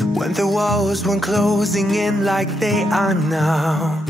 When the walls weren't closing in like they are now.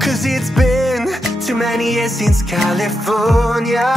Cause it's been too many years since California.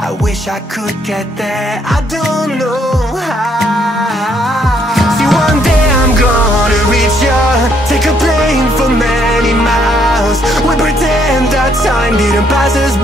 I wish I could get there, I don't know how. See one day I'm gonna reach ya. Take a plane for many miles. We pretend that time didn't pass us